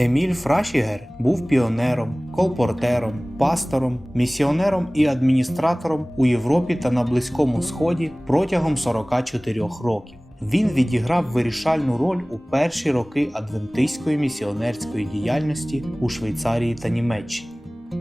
Еміль Фрашігер був піонером, колпортером, пастором, місіонером і адміністратором у Європі та на Близькому Сході протягом 44 років. Він відіграв вирішальну роль у перші роки адвентистської місіонерської діяльності у Швейцарії та Німеччині.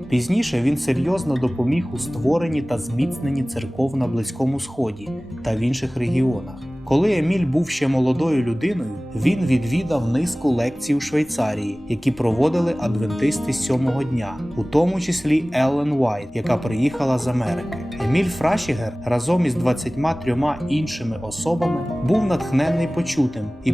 Пізніше він серйозно допоміг у створенні та зміцненні церков на Близькому Сході та в інших регіонах. Коли Еміль був ще молодою людиною, він відвідав низку лекцій у Швейцарії, які проводили адвентисти сьомого дня, у тому числі Еллен Уайт, яка приїхала з Америки. Еміль Фрашігер разом із 23 іншими особами був натхнений почутим і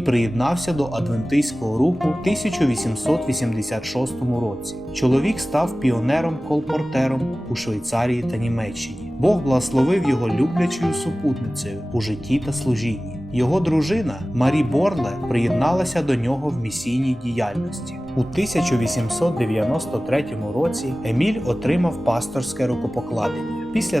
приєднався до адвентистського руху в 1886 році. Чоловік став піонером-колпортером у Швейцарії та Німеччині. Бог благословив його люблячою супутницею у житті та служінні. Його дружина Марі Борле приєдналася до нього в місійній діяльності. У 1893 році Еміль отримав пасторське рукопокладення. Після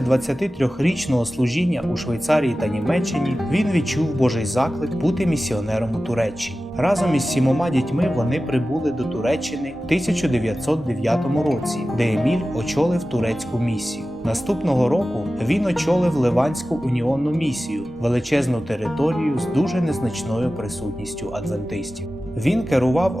23-річного служіння у Швейцарії та Німеччині він відчув Божий заклик бути місіонером у Туреччині. Разом із сімома дітьми вони прибули до Туреччини в 1909 році, де Еміль очолив турецьку місію. Наступного року він очолив Ливанську уніонну місію, величезну територію з дуже незначною присутністю адвентистів. Він керував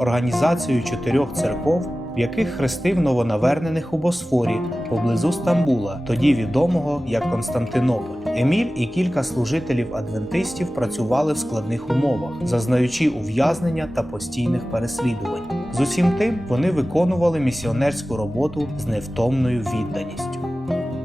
організацією чотирьох церков, в яких хрестив новонавернених у Босфорі поблизу Стамбула, тоді відомого як Константинополь. Еміль і кілька служителів адвентистів працювали в складних умовах, зазнаючи ув'язнення та постійних переслідувань. З усім тим вони виконували місіонерську роботу з невтомною відданістю.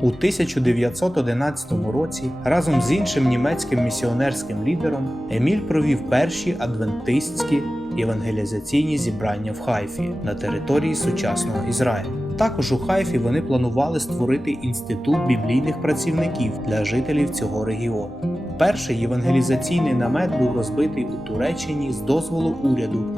У 1911 році разом з іншим німецьким місіонерським лідером Еміль провів перші адвентистські євангелізаційні зібрання в Хайфі на території сучасного Ізраїлю. Також у Хайфі вони планували створити інститут біблійних працівників для жителів цього регіону. Перший євангелізаційний намет був розбитий у Туреччині з дозволу уряду в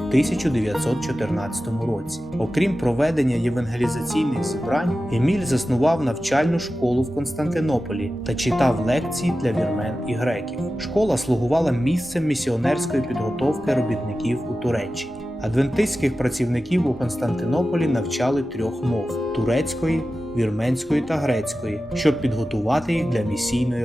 1914 році. Окрім проведення євангелізаційних зібрань, Еміль заснував навчальну школу в Константинополі та читав лекції для вірмен і греків. Школа слугувала місцем місіонерської підготовки робітників у Туреччині. Адвентистських працівників у Константинополі навчали трьох мов турецької, вірменської та грецької, щоб підготувати їх для місійної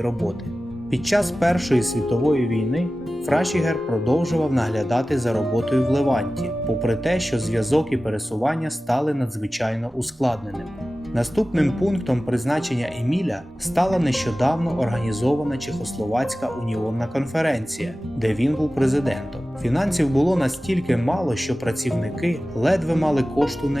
роботи. Під час Першої світової війни Фрашігер продовжував наглядати за роботою в Леванті, попри те, що зв'язок і пересування стали надзвичайно ускладненими. Наступним пунктом призначення Еміля стала нещодавно організована Чехословацька уніонна конференція, де він був президентом. Фінансів було настільки мало, що працівники ледве мали кошту на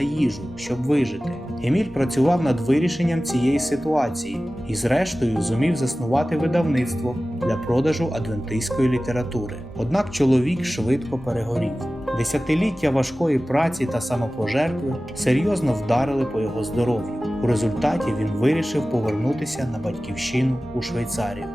їжу, щоб вижити. Еміль працював над вирішенням цієї ситуації і, зрештою, зумів заснувати видавництво для продажу адвентистської літератури. Однак чоловік швидко перегорів. Десятиліття важкої праці та самопожертви серйозно вдарили по його здоров'ю. У результаті він вирішив повернутися на батьківщину у Швейцарію.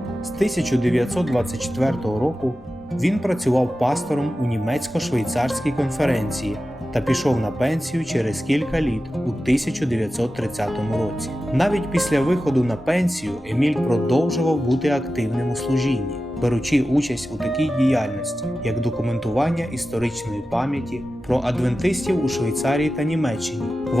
З 1924 року він працював пастором у німецько-швейцарській конференції та пішов на пенсію через кілька літ у 1930 році. Навіть після виходу на пенсію Еміль продовжував бути активним у служінні, беручи участь у такій діяльності, як документування історичної пам'яті про адвентистів у Швейцарії та Німеччині в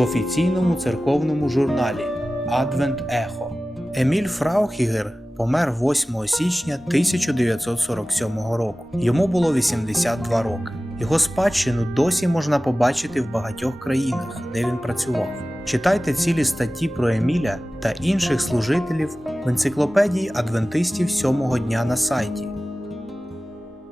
офіційному церковному журналі Адвент Ехо. Еміль Фраухігер помер 8 січня 1947 року. Йому було 82 роки. Його спадщину досі можна побачити в багатьох країнах, де він працював. Читайте цілі статті про Еміля та інших служителів в енциклопедії адвентистів сьомого дня на сайті